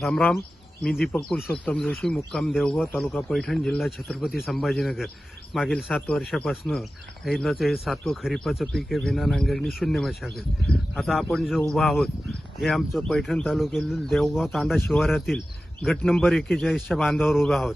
रामराम मी दीपक पुरुषोत्तम जोशी मुक्काम देवगाव तालुका पैठण जिल्हा छत्रपती संभाजीनगर. मागील सात वर्षापासून यंदाचं हे सातवं खरीपाचं पीक आहे विना नांगरणी शून्य मशागत. आता आपण जे उभा आहोत हे आमचं पैठण तालुक्यातील देवगाव तांडा शिवारातील गट नंबर एक्केचाळीसच्या बांधावर उभा आहोत.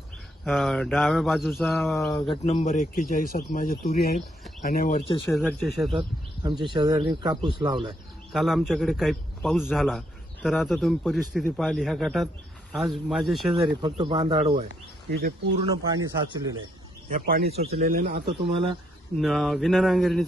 डाव्या बाजूचा गट नंबर एक्केचाळीसात माझ्या तुरी आहेत आणि वरच्या शेजारच्या शेतात आमच्या शेजारी कापूस लावला आहे काल आमच्याकडे काही पाऊस झाला तर आता तुम्ही परिस्थिती पाहिली ह्या गटात आज माझ्या शेजारी फक्त बांध आडवा आहे. इथे पूर्ण पाणी साचलेलं आहे. या पाणी साचलेलं आहे आता तुम्हाला न-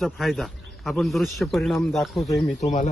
फायदा. आपण दृश्य परिणाम दाखवतोय मी तुम्हाला.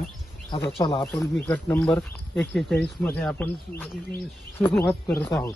आता चला आपण मी गट नंबर एक्केचाळीसमध्ये आपण सुरुवात करत आहोत.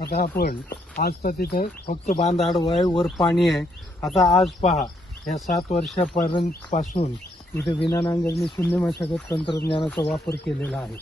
आता आपण आज तर तिथे फक्त बांध आडवा आहे वर पाणी आहे. आता आज पहा या सात वर्षापर्यंत पासून इथे विनानांगरणी शून्य मशागत तंत्रज्ञानाचा वापर केलेला आहे.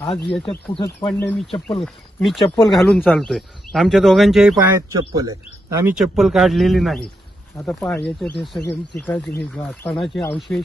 आज याच्यात कुठंच पडणे मी चप्पल मी चप्पल घालून चालतोय. आमच्या दोघांच्याही पायात चप्पल आहे. आम्ही चप्पल काढलेली नाही. आता पहा याच्यात हे सगळे पिकाचे हे तणाचे अवशेष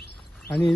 आणि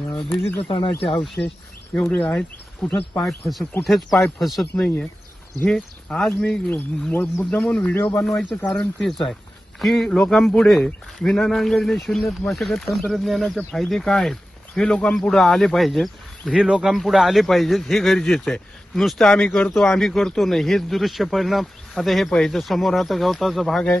विविध तणाचे अवशेष एवढे आहेत. कुठंच पाय फस कुठेच पाय फसत नाही आहे हे आज मी मुद्दामून व्हिडिओ बनवायचं कारण तेच आहे. की लोकांपुढे विना नांगरणी शून्य मशागत तंत्रज्ञानाचे फायदे काय? आहेत हे लोकांपुढे आले पाहिजेत हे लोकांपुढे आले पाहिजेत हे गरजेचं आहे. नुसतं आम्ही करतो आम्ही करतो नाही. हे दृश्य परिणाम आता हे पाहिजे समोर आता गवताचा भाग आहे.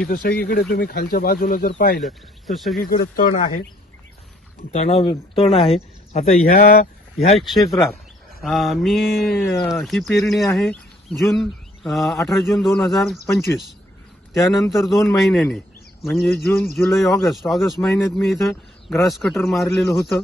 इथं सगळीकडे तुम्ही खालच्या बाजूला जर पाहिलं तर सगळीकडे तण आहे. तणाव तण आहे. आता ह्या ह्या क्षेत्रात मी ही पेरणी आहे जून अठरा जून दोन हजार पंचवीस. त्यानंतर दोन महिन्याने म्हणजे जून जुलै ऑगस्ट. ऑगस्ट महिन्यात मी इथं ग्रास कटर मारलेलं होतं.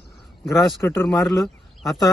ग्रास कटर मारलं. आता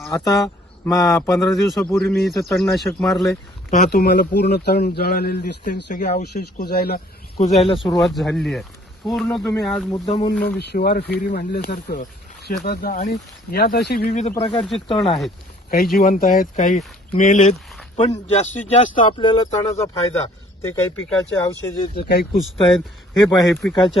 आता मा पंधरा दिवसापूर्वी मी इथं तणनाशक मारलंय. पहा तुम्हाला पूर्ण तण जळालेलं दिसते सगळे अवशेष कुजायला कुजायला सुरुवात झालेली आहे. पूर्ण तुम्ही आज मुद्दामून शिवार फेरी मांडल्यासारखं शेतात आणि यात अशी विविध प्रकारचे तण आहेत. काही जिवंत आहेत काही मेलेत. आहेत पण जास्तीत जास्त आपल्याला तणाचा फायदा ते काही पिकाचे अवशेष काही कुसत आहेत. हे बाहे पिकाचे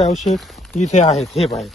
अवशेष इथे आहेत. हे बाहेर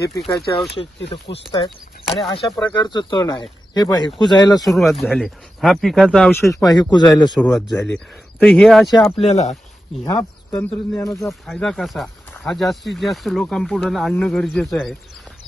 हे पिकाचे अवशेष तिथे कुसत आहेत. आणि अशा प्रकारचं तण आहे. हे बाहे कुजायला सुरुवात झाली. हा पिकाचा अवशेष पाहे कुजायला सुरुवात झाली. तर हे असे आपल्याला ह्या तंत्रज्ञानाचा फायदा कसा? हा जास्तीत जास्त लोकांपुढे आणणं गरजेचं आहे.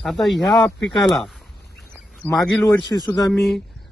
आता ह्या पिकाला मागील वर्षी सुद्धा मी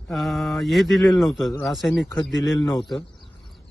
हे दिलेलं नव्हतं रासायनिक खत दिलेलं नव्हतं.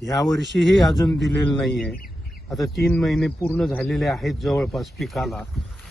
ह्या वर्षीही अजून दिलेलं नाही आहे आता तीन महिने पूर्ण झालेले आहेत जवळपास पिकाला.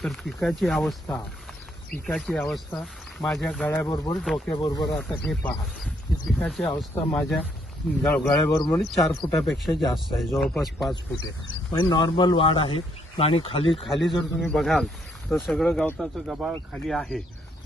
तर पिकाची अवस्था पिकाची अवस्था माझ्या गळ्याबरोबर डोक्याबरोबर आता हे पहा. की पिकाची अवस्था माझ्या गळ्याबरोबर चार फुटापेक्षा जास्त आहे जवळपास पाच फुटे म्हणजे नॉर्मल वाढ आहे आणि खाली खाली जर तुम्ही बघाल तर सगळं गवताचं गबाळ खाली आहे.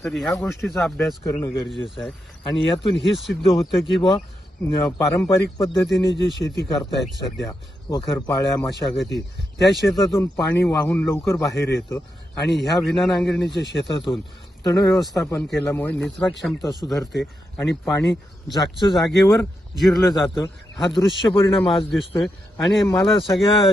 तर ह्या गोष्टीचा अभ्यास करणं गरजेचं आहे. आणि यातून हेच सिद्ध होतं की बा पारंपरिक पद्धतीने जे शेती करतायत सध्या वखरपाळ्या मशागती त्या शेतातून पाणी वाहून लवकर बाहेर येतं आणि ह्या विना नांगरणीच्या शेतातून तण व्यवस्थापन केल्यामुळे निचरा क्षमता सुधारते आणि पाणी जागचं जागेवर जिरलं जातं. हा दृश्य परिणाम आज दिसतोय. आणि मला सगळ्या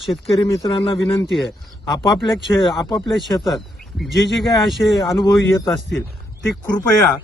शेतकरी मित्रांना विनंती आहे आपापल्या क्षे आपापल्या शेतात जे जे काय असे अनुभव येत असतील ते कृपया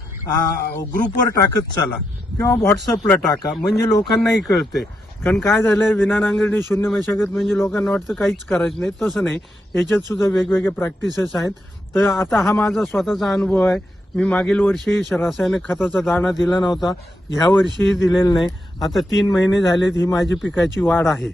ग्रुपवर टाकत चला. किंवा व्हॉट्सअपला टाका. म्हणजे लोकांनाही कळते. कारण काय झालंय विना नांगरणी शून्य मशागत म्हणजे लोकांना वाटतं काहीच करायचं नाही. तसं नाही. याच्यात सुद्धा वेगवेगळे प्रॅक्टिसेस आहेत. तर आता हा माझा स्वतःचा अनुभव आहे. मी मागील वर्षी रासायनिक खताचा दाणा दिला नव्हता. ह्या वर्षीही दिलेला नाही. आता तीन महिने झालेत ही माझी पिकाची वाढ आहे.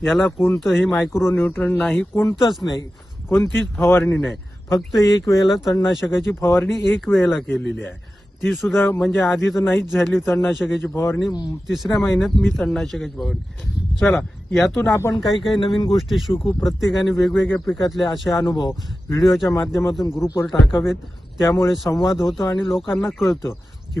याला कोणतंही मायक्रो न्यूट्रन नाही कोणतंच नाही. कोणतीच फवारणी नाही. फक्त एक वेळेला तणनाशकाची फवारणी एक वेळेला केलेली आहे. ती सुद्धा म्हणजे आधी तर नाहीच झाली तणनाशकाची फवारणी. तिसऱ्या महिन्यात मी तणनाशकाची फवारणी. चला यातून आपण काही काही नवीन गोष्टी शिकू. प्रत्येकाने वेगवेगळ्या पिकातले असे अनुभव व्हिडिओच्या माध्यमातून ग्रुपवर टाकावेत. त्यामुळे संवाद होतो आणि लोकांना कळतं की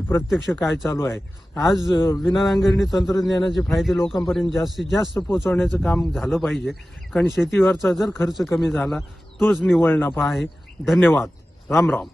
प्रत्यक्ष काय चालू आहे. आज विनानांगरणी तंत्रज्ञानाचे फायदे लोकांपर्यंत जास्तीत जास्त पोहोचवण्याचं काम झालं पाहिजे. कारण शेतीवरचा जर खर्च कमी झाला तोच निव्वळ नफा आहे. धन्यवाद. राम राम.